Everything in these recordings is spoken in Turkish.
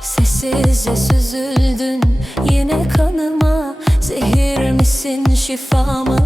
Sessizce süzüldün yine kanıma. Zehir misin şifa mı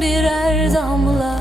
birer damla.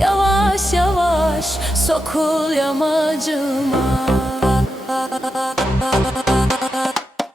Yavaş yavaş sokul yamacıma.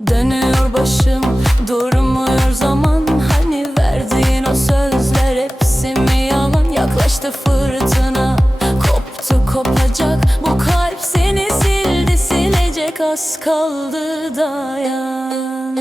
Dönüyor başım durmuyor zaman. Hani verdiğin o sözler hepsi mi yalan? Yaklaştı fırtına koptu kopacak. Bu kalp seni sildi silecek az kaldı dayan.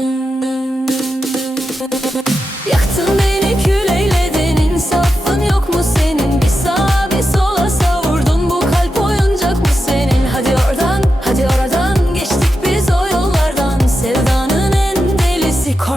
Yaktın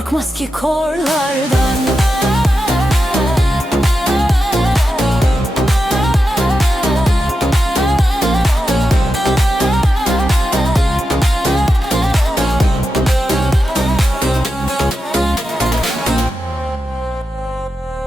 korkmaz ki korlardan.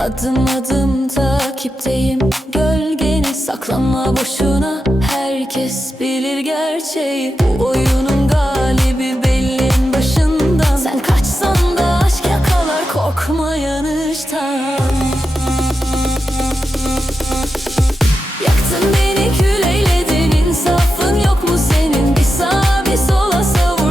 Adım adım takipteyim. Gölgeni saklanma boşuna. Herkes bilir gerçeği. Bu oyunun galibi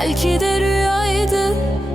Belki de rüyaydı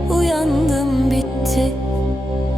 Uyandım bitti.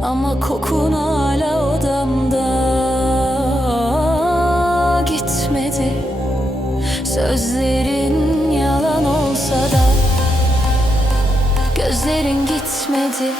Ama kokun hala odamda. Gitmedi. Sözlerin yalan olsa da Gözlerin gitmedi